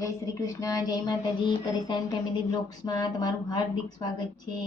जय श्री कृष्णा जय माताजी परिसेन फैमिली ब्लॉग्स માં તમારું હાર્દિક સ્વાગત છે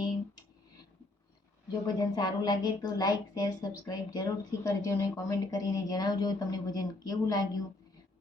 જો ભજન સારું લાગે તો લાઈક શેર સબસ્ક્રાઇબ જરૂર થી કરજો અને કમેન્ટ કરીને જણાવજો તમને ભજન કેવું લાગ્યું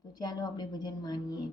તો ચાલો આપણે ભજન માણીએ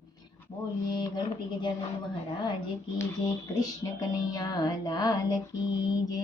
બોલીએ गणपति के जय जय महिहारा जय की जय कृष्ण कन्हैया लाल की जय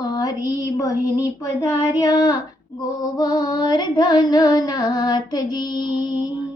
मारी बहनी पधार्या गोवर्धन नाथ जी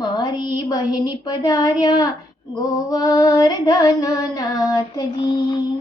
મારી બહેની પધાર્યા ગોવર્ધનનાથજી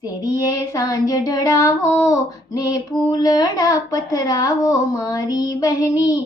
શેરીએ સાંજ ઢળાવો ને ફૂલડા પથરાવો મારી બહેની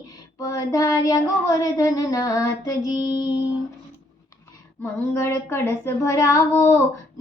પધાર્યા ગોવર્ધનનાથજી મંગળ કળશ ભરાવો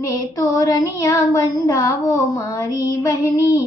ને તોરણિયા બંધાવો મારી બહેની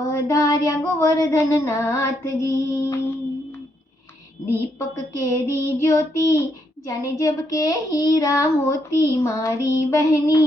પધાર્યા ગોવર્ધનનાથજી दीपक केरी ज्योति जन जब के हीरा मोती मारी बहनी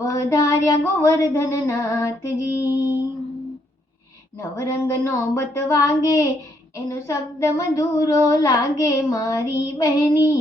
वधार्या गोवर्धन नाथ जी नवरंग नौबत वागे एनु शब्द मधुरो लागे मारी बहनी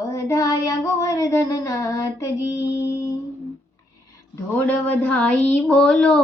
पधार्या गोवर्धन नाथ जी ढोड़ाई बोलो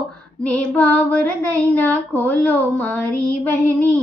ने भावर दईना खोलो मारी बहनी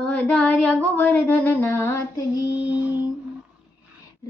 पधार्या गोवर्धन नाथ जी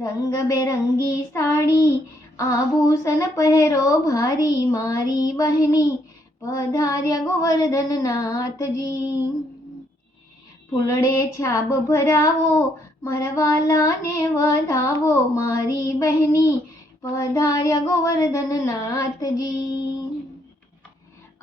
रंग बेरंगी साड़ी आभूषण पहरो भारी मारी बहनी पधार्या गोवर्धन नाथ जी ફૂલડે છાબ ભરાવો મારા વાલાને વધાવો મારી બહેની પધાર્યા ગોવર્ધન નાથજી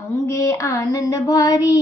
અંગે આનંદ ભારી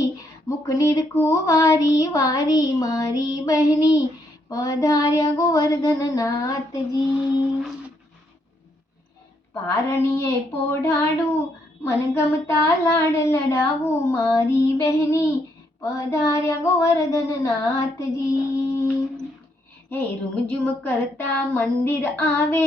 મુખનીર કુવારી વારી મારી બહેની પધાર્યા ગોવર્ધન નાથજી પારણીએ પોઢાડું મન ગમતા લાડ લડાવું મારી બહેની પધાર્યા ગોવર્ધનનાથજી હે રૂમઝુમ કરતા મંદિર આવે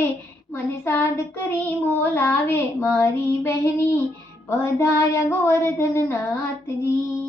મને સાદ કરી બોલાવે મારી બહેની પધાર્યા ગોવર્ધન નાથજી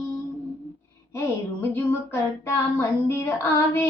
હે રૂમઝુમ કરતા મંદિર આવે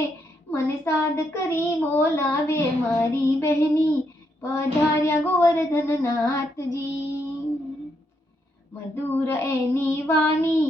મને સાદ કરી બોલાવે મારી બહેની પધાર્યા ગોવર્ધનનાથજી મધુર એની વાણી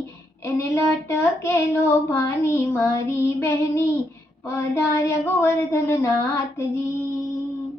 એને લટકેલો ભાની મારી બહેની પધાર્યા ગોવર્ધનનાથજી નાથજી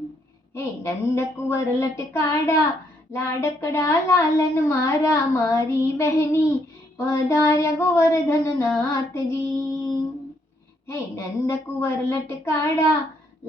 હે નંદ કુંવર લટકાડા લાડકડા લાલન મારા મારી બહેની પધાર્યા ગોવર્ધનનાથજી હે નંદ કુંવર લટકાડા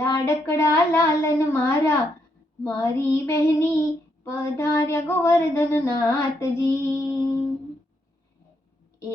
લાડકડા લાલન મારા મારી બહેની પધાર્યા ગોવર્ધનનાથજી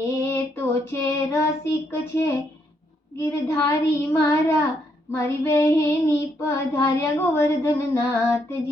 એ તો છે રસિક છે ગિરધારી મારા મારી બહેની પધાર્યા ગોવર્ધનનાથજી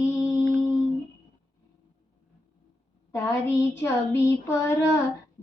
તારી છબી પર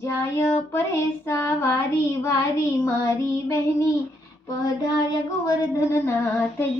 जाय परेसा वारी वारी मारी बहनी पधार्या गोवर्धन नाथजी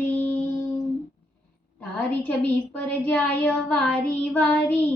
तारी छबी पर जाय वारी वारी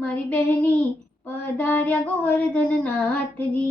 मारी बहनी पधार्या गोवर्धन नाथजी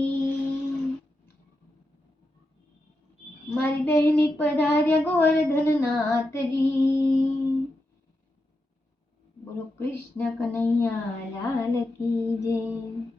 मारी बहनी पधार्या गोवर्धन नाथजी बोलो कृष्ण कन्हैया लाल की जय